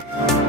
Bye.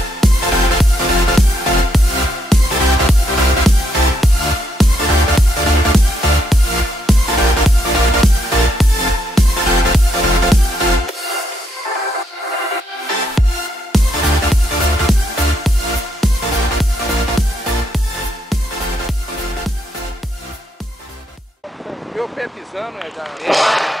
Obrigado.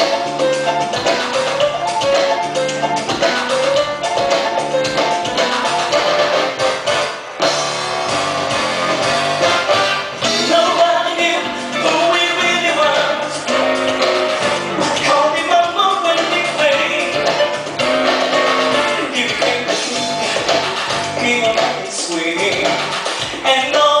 and no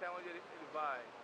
Another Sunday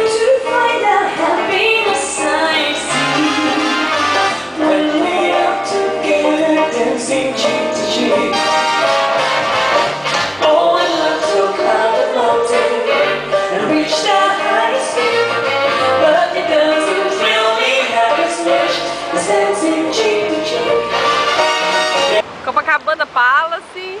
Copacabana Palace.